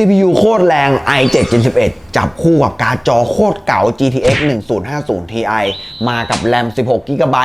CPU โคตรแรง i7 Gen 11 จับคู่กับการ์ดจอโคตรเก่า GTX 1050 Ti มากับแรม 16 GB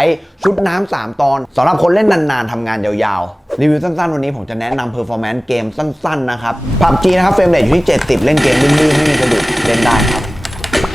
ชุดน้ำ 3 ตอนสำหรับคนเล่นนานๆทำงานยาวๆ รีวิวสั้นๆ วันนี้ผมจะแนะนำ performance เกมสั้นๆ นะครับ PUBG นะครับเฟรมเรทอยู่ที่ 70 เล่นเกมลื่นๆไม่มีสะดุดเล่นได้ครับ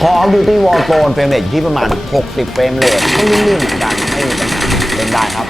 Call of Duty Warzone เฟรมเรทอยู่ที่ประมาณ 60 เฟรมเรทก็ลื่นๆเหมือนกันไม่มีปัญหาเล่นได้ครับ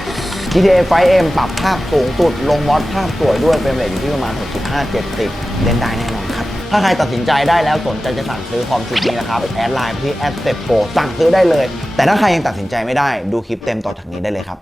GTA 5M ปรับภาพสูงสุดลงมอดภาพสวยด้วยเฟรมเรทอยู่ที่ประมาณ 65-70 เล่นได้แน่นอนครับ ถ้าใครตัดสินใจได้แล้วสนใจจะสั่งซื้อคอมชุดนี้นะครับแอดไลน์ที่แอดสเต็ปโสั่งซื้อได้เลย แต่ถ้าใครยังตัดสินใจไม่ได้ดูคลิปเต็มต่อจากนี้ได้เลยครับ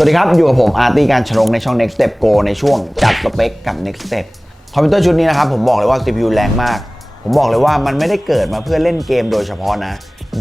สวัสดีครับ อยู่กับผมอาร์ตี้การชนงในช่อง Next Step Go ในช่วงจัดสเปคกับ Next Step คอมพิวเตอร์ชุดนี้นะครับผมบอกเลยว่า CPU แรงมาก ผมบอกเลยว่ามันไม่ได้เกิดมาเพื่อเล่นเกมโดยเฉพาะนะ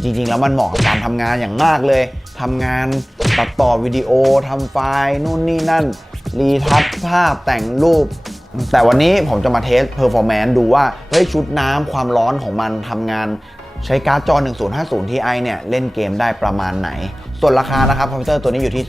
จริง ๆ แล้วมันเหมาะกับการทำงานอย่างมากเลยทำงานตัดต่อวิดีโอทำไฟล์นู่นนี่นั่น รีทัชภาพแต่งรูป แต่วันนี้ผมจะมาเทสเพอร์ฟอร์แมนซ์ดูว่าเฮ้ยชุดน้ำความร้อนของมันทำงานใช้การ์ดจอ 1050 Ti เนี่ย เล่นเกมได้ประมาณไหน ส่วนราคานะครับคอมพิวเตอร์ตัวนี้อยู่ที่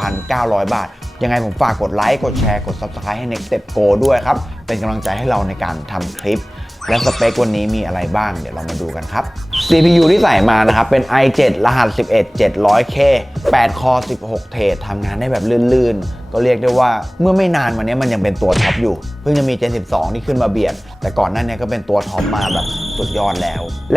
36,900 บาท ยังไงผมฝากกดไลค์กดแชร์กด Subscribe ให้ Next Step Go ด้วยครับ เป็นกำลังใจให้เราในการทำคลิป และสเปควันนี้มีอะไรบ้าง เดี๋ยวเรามาดูกันครับ CPU ที่ใส่มานะครับ เป็น i7 รหัส 11 700K 8 คอ 16 เทรดทำงานได้แบบลื่นๆ ก็เรียกได้ว่าเมื่อไม่นานมานี้มันยังเป็นตัวท็อปอยู่ เพิ่งจะมี Gen 12 ที่ขึ้นมาเบียด แต่ก่อนหน้านี้ก็เป็นตัวท็อปมาแบบสุดยอดแล้ว แร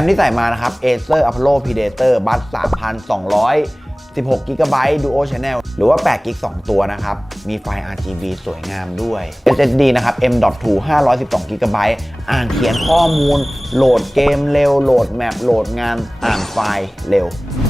มที่ใส่มานะครับ Acer Apollo Predator Bus 3200 16 g b Duo Channel หรือว่า8 g 2ตัวนะครับ มีไฟ RGB สวยงามด้วย SSD นะครับ M.2 512 g b อ่านเขียนข้อมูล โหลดเกมเร็ว โหลดแมปโหลดงาน อ่านไฟล์เร็ว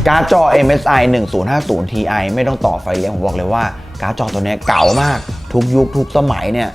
การ์ดจอ MSI 1050 Ti ไม่ต้องต่อไฟเลี้ยงผมบอกเลยว่า การ์ดจอตัวนี้เก่ามาก ทุกยุคทุกสมัยเนี่ย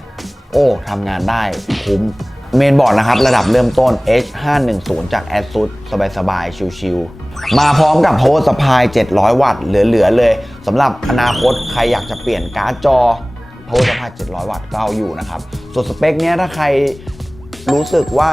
โอ้ทำงานได้คุ้ม เมนบอร์ดนะครับ ระดับเริ่มต้น H510 จาก ASUS สบายๆ ชิวๆ มาพร้อมกับ power supply 700 วัตต์ เหลือ ๆ เลยสำหรับอนาคตใครอยากจะเปลี่ยนการ์ดจอ power supply 700 วัตต์ก็เอาอยู่นะครับ ส่วนสเปคเนี้ยถ้าใครรู้สึกว่า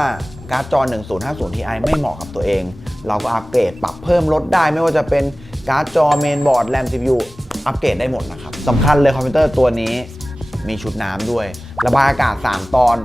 การ์ดจอ 1050 Ti ไม่เหมาะกับตัวเอง เราก็อัปเกรดปรับเพิ่มลดได้ไม่ว่าจะเป็นการ์ดจอเมนบอร์ดแรม CPU อัปเกรดได้หมดนะครับสำคัญเลยคอมพิวเตอร์ตัวนี้มีชุดน้ำด้วย ระบายอากาศ 3 ตอน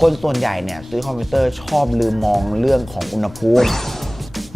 คนส่วนใหญ่เนี่ยซื้อคอมพิวเตอร์ชอบลืมมองเรื่องของอุณหภูมิ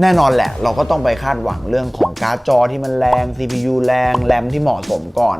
แน่นอนแหละ เราก็ต้องไปคาดหวังเรื่องของการ์ดจอที่มันแรง CPU แรงแรมที่เหมาะสมก่อน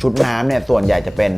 ชุดน้ำเนี่ยส่วนใหญ่จะเป็น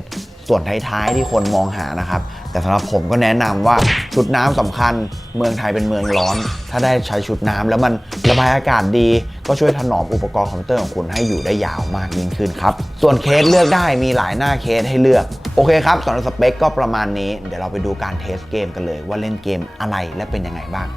ส่วนท้ายๆที่คนมองหานะครับ แต่สำหรับผมก็แนะนำว่าชุดน้ำสำคัญเมืองไทยเป็นเมืองร้อน ถ้าได้ใช้ชุดน้ำแล้วมันระบายอากาศดี ก็ช่วยถนอมอุปกรณ์คอมพิวเตอร์ของคุณให้อยู่ได้ยาวมากยิ่งขึ้นครับ ส่วนเคสเลือกได้มีหลายหน้าเคสให้เลือก โอเคครับสำหรับสเปคก็ประมาณนี้ เดี๋ยวเราไปดูการเทสเกมกันเลย ว่าเล่นเกมอะไรและเป็นยังไงบ้าง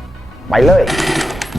ไปเลย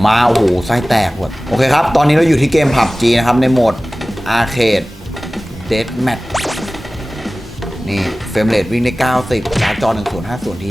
มาโอ้โหไส้แตกหมดโอเคครับ ตอนนี้เราอยู่ที่เกม PUBG นะครับในโหมด Arcade Death Match นี่เฟรมเรทวิ่งได้ 90การ์ดจอ 1050 Ti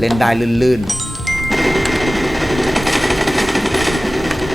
เล่นได้ลื่นๆ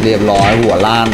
เรียบร้อยหัวลั่น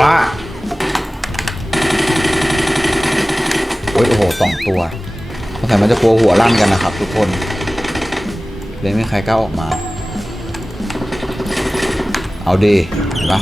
ว้าโอ้ยโอ้โหสองตัวสงสัยมันจะกลัวหัวลั่นกันนะครับ ทุกคนเลยไม่ใครกล้าออกมา เอาดีเห็นปะ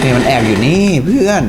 นี่มันแอบอยู่นี่เพื่อน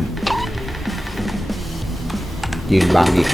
ยืนบังอีก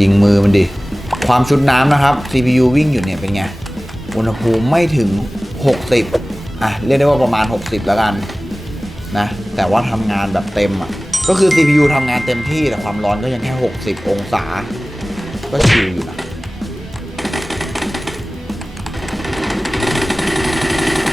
ยิงมือมันดิ ความชุดน้ำนะครับ CPU วิ่งอยู่เนี่ยเป็นไง อุณหภูมิไม่ถึง 60 อะ เรียกได้ว่าประมาณ 60 แล้วกันนะ แต่ว่าทำงานแบบเต็มอะ ก็คือ CPU ทำงานเต็มที่แต่ความร้อนก็ยังแค่ 60 องศา ก็ชิลอยู่นะ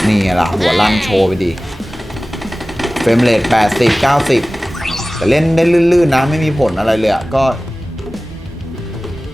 นี่ล่ะ หัวลั่นโชว์ไปดีเฟรมเรท80 90 แต่เล่นได้ลื่นๆนะ ไม่มีผลอะไรเลยอะก็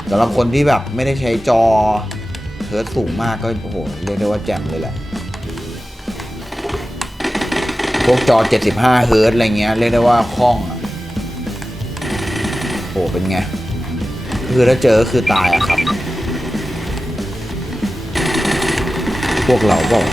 สำหรับคนที่แบบไม่ได้ใช้จอเฮิร์ตสูงมากก็โอ้โหเรียกได้ว่าแจ่มเลยแหละ พวกจอ 75 เฮิร์ตอะไรเงี้ยเรียกได้ว่าคล่องอะโอ้โหเป็นไง คือถ้าเจอก็คือตายอะครับ พวกเราเปล่า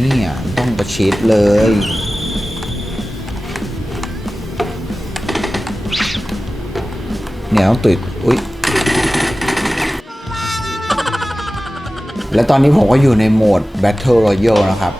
เนี่ยต้องประชิดเลย เนี่ยต้องติดอุ้ยและตอนนี้ผมก็อยู่ในโหมด Battle Royale นะครับ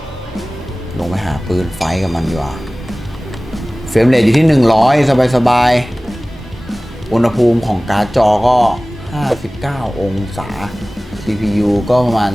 ลงไปหาปืนไฟกับมันดีกว่าเฟรมเรทอยู่ที่ 100 สบายๆอุณหภูมิของการ์ดจอก็ 59 องศา CPU ก็ประมาณ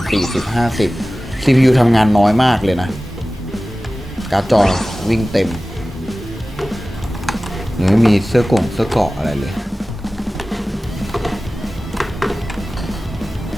40-50 CPU ทำงานน้อยมากเลยนะ การ์ดจอวิ่งเต็มยังไม่มีเสื้อกลงเสื้อเกาะอะไรเลย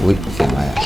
อุ้ยเสียงอะไรอะ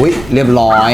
อุ้ยเรียบร้อย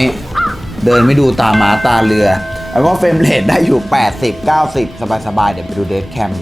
เดินไม่ดูตาหมาตาเรือเอาว่าเฟรมเรทได้อยู่ 80 90 สบายๆ เดี๋ยวไปดูเดทแคม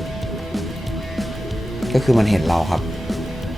ก็คือมันเห็นเราครับ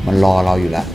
มันรอเราอยู่แล้ว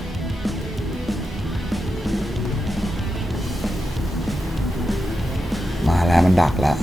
มาแล้วมันดักแล้ว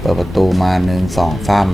เปิดประตูมาหนึ่งสองสาม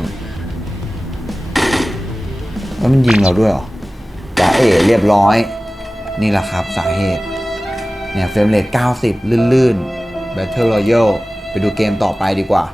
แล้วมันยิงเราด้วยเหรอ จ้าเอเรียบร้อย นี่แหละครับสาเหตุ เนี่ยเฟรมเรท90 ลื่นๆ Battle Royale ไปดูเกมต่อไปดีกว่า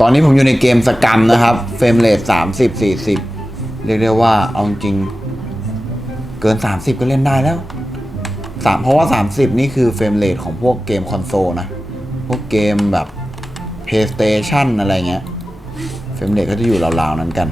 ตอนนี้ผมอยู่ในเกมสกรรมนะครับ เฟรมเรท30 40 เรียกได้ว่าเอาจริง เกิน 30 ก็เล่นได้แล้วสามเพราะว่า 30 นี่คือเฟรมเรทของพวกเกมคอนโซลนะ พวกเกมแบบ PlayStation อะไรเงี้ย เฟรมเรทก็จะอยู่ราวๆนั้นกัน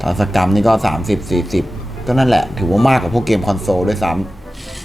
ตอนสกรรมนี่ก็ 30 40 ก็นั่นแหละ ถือว่ามากกว่าพวกเกมคอนโซลด้วยซ้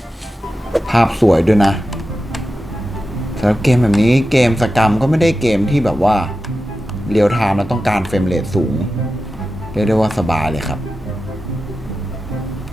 ำภาพสวยด้วยนะสำหรับเกมแบบนี้เกมสกรรมก็ไม่ได้เกมที่แบบว่าเรียวไทม์แล้วต้องการเฟรมเรทสูง เรียกได้ว่าสบายเลยครับ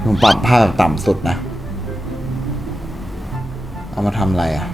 ผมปรับภาพต่ำสุดนะ เอามาทำอะไรอะ่ะ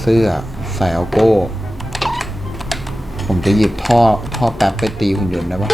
เสื้อใส่เอาโก้ ผมจะหยิบท่อท่อแป๊บไปตีหุ่นยนต์ได้ปะ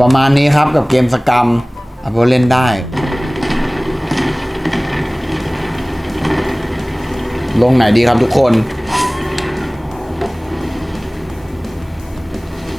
ประมาณนี้ครับกับเกมสกรรมเอาไปเล่นได้ ลงไหนดีครับทุกคน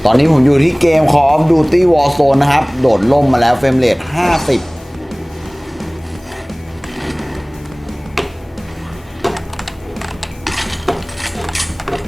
ตอนนี้ผมอยู่ที่เกม Call of Duty Warzone นะครับ โดดล่มมาแล้วเฟรมเรท50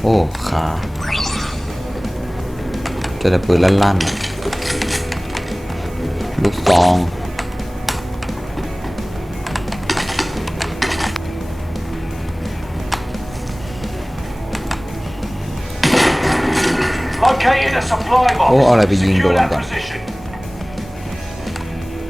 โอ้ขาจะแต่ปืนลั่นๆ ลูกซอง Located a supply box. โอ้เอาอะไรไปยิงโด Secure น that ก่อน position.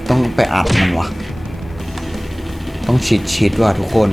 ต้องไปอัดมันวะ ต้องชิดชิดๆว่ะทุกคน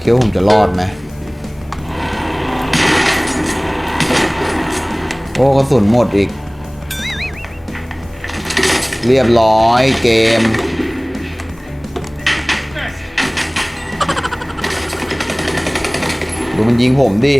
เคิดว่าผมจะรอดไหมโอ้กระสุนหมดอีก เรียบร้อยเกม ดูมันยิงผมดิ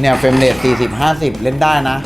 เนี่ยเฟรมเรท40 50 เล่นได้นะ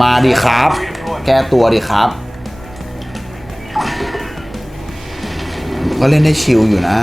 มาดิครับ แก้ตัวดิครับ ก็เล่นได้ชิลอยู่นะ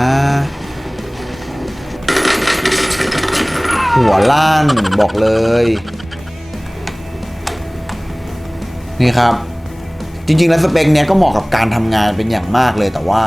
หัวล้านบอกเลย นี่ครับ จริง ๆ แล้วสเปคเนี้ยก็เหมาะกับการทำงานเป็นอย่างมากเลย แต่ว่า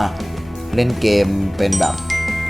เล่นเกมเป็นแบบ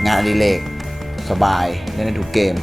งานอดิเรกสบาย เล่นได้ทุกเกม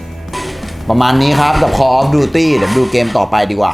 ประมาณนี้ครับกับ Call of Duty เดี๋ยวดูเกมต่อไปดีกว่า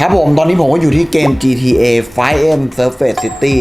ครับผมตอนนี้ผมก็อยู่ที่เกม GTA 5M Surface City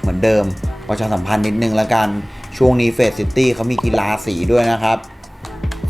เหมือนเดิมประชาสัมพันธ์นิดนึงแล้วกันช่วงนี้ Face City เขามีกีฬาสีด้วยนะครับ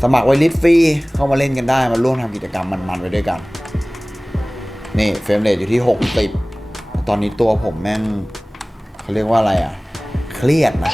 สมัครไว้ลิสฟรีเข้ามาเล่นกันได้มาร่วมทำกิจกรรมมันๆไปด้วยกัน นี่เฟรมเรทอยู่ที่ 60 ตอนนี้ตัวผมแม่งเขาเรียกว่าอะไรอะ เครียดนะ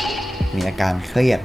มีอาการเครียด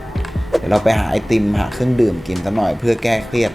เดี๋ยวเราไปหาไอติมหาเครื่องดื่มกินสักหน่อยเพื่อแก้เครียด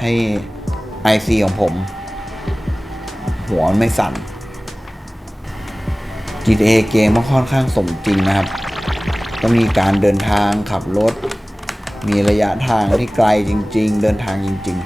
ให้ IC ของผม หัวมันไม่สั่น GTA เกมก็ค่อนข้างสมจริงนะครับ ก็มีการเดินทางขับรถ มีระยะทางที่ไกลจริง ๆ เดินทางจริง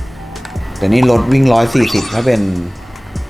ๆ แต่นี่รถวิ่ง 140 ถ้าเป็น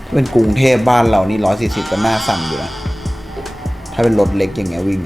ถ้าเป็นกรุงเทพบ้านเรานี่ 140 ก็น่าสั่นอยู่นะ ถ้าเป็นรถเล็กอย่างเงี้ยวิ่ง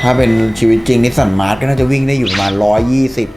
ถ้าเป็นชีวิตจริงนิสสันมาร์ทก็น่าจะวิ่งได้อยู่ประมาณร้อยยี่สิบ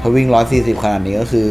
พอวิ่งร้อยสี่สิบขนาดนี้ก็คือ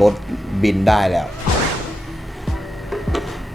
รถบินได้แล้ว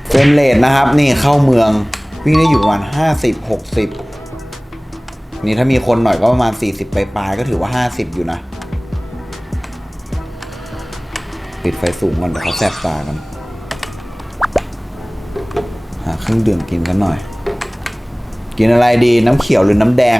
เฟรมเรทนะครับ นี่เข้าเมือง วิ่งได้อยู่ประมาณห้าสิบหกสิบนี่ถ้ามีคนหน่อยก็ประมาณสี่สิบปลายก็ถือว่าห้าสิบอยู่นะ ปิดไฟสูงก่อนเดี๋ยวเขาแสบตากัน หาเครื่องดื่มกินกันหน่อย กินอะไรดีน้ำเขียวหรือน้ำแดง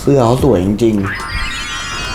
เสื้อเขาสวยจริง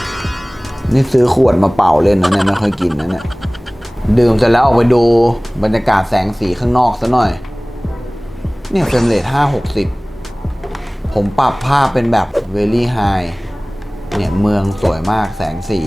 ๆ นี่ซื้อขวดมาเป่าเล่นนะเนี่ยไม่ค่อยกินนะเนี่ย ดื่มเสร็จแล้วออกไปดูบรรยากาศแสงสีข้างนอกซะหน่อย เนี่ยเฟรมเรทห้าหกสิบผมปรับภาพเป็นแบบ very high เนี่ยเมืองสวยมากแสงสี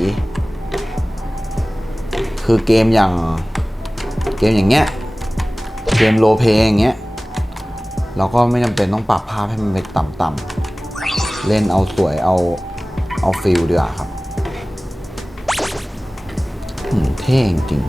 คือเกมอย่างเกมอย่างเงี้ย เกมโรลเพย์อย่างเงี้ย เราก็ไม่จำเป็นต้องปรับภาพให้มันไปต่ำๆ เล่นเอาสวยเอาเอาฟิลดีกว่าครับอืมเท่จริง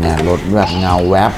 เนี่ยรถแบบเงาแวบ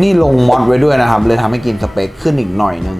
นี่ลงมอดไว้ด้วยนะครับ เลยทำให้กินสเปคขึ้นอีกหน่อยนึง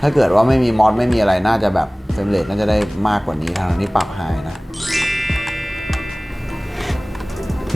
ถ้าเกิดว่าไม่มีมอดไม่มีอะไรน่าจะแบบเฟรมเรทน่าจะได้มากกว่านี้ทางนี้ปรับไฮนะ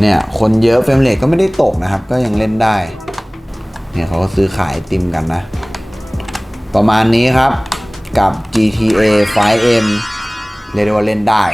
เนี่ย คนเยอะเฟรมเรทก็ไม่ได้ตกนะครับ ก็ยังเล่นได้ เนี่ยเขาก็ซื้อขายติมกันนะ ประมาณนี้ครับกับ GTA 5M เรียกได้ว่าเล่นได้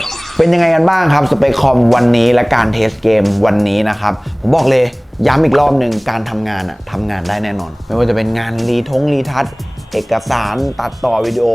เป็นยังไงกันบ้างครับสเปคคอมวันนี้และการเทสเกมวันนี้นะครับ ผมบอกเลยย้ำอีกรอบหนึ่งการทำงานอะทำงานได้แน่นอน ไม่ว่าจะเป็นงานรีทงรีทัชเอกสารตัดต่อวิดีโอ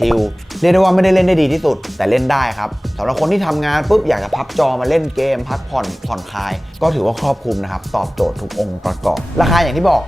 ชิลเรียกได้ว่าไม่ได้เล่นได้ดีที่สุด แต่เล่นได้ครับสำหรับคนที่ทำงานปุ๊บอยากจะพับจอมาเล่นเกม พักผ่อนผ่อนคลาย ก็ถือว่าครอบคลุมนะครับ ตอบโจทย์ทุกองค์ประกอบ ราคาอย่างที่บอก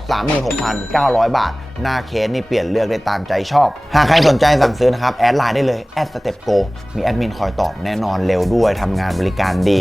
36,900 บาท หน้าเคสนี่เปลี่ยนเลือกได้ตามใจชอบ หากใครสนใจสั่งซื้อนะครับ แอดไลน์ได้เลยแอดสเต็ปโกมีแอดมินคอยตอบแน่นอนเร็วด้วยทำงานบริการดี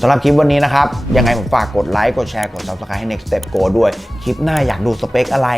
สำหรับคลิปวันนี้นะครับ ยังไงผมฝากกดไลค์กดแชร์กด subscribe ให้ next step go ด้วย คลิปหน้าอยากดูสเปคอะไร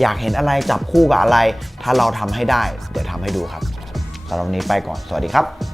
อยากเห็นอะไรจับคู่กับอะไร ถ้าเราทำให้ได้ เดี๋ยวทำให้ดูครับสำหรับวันนี้ไปก่อนสวัสดีครับ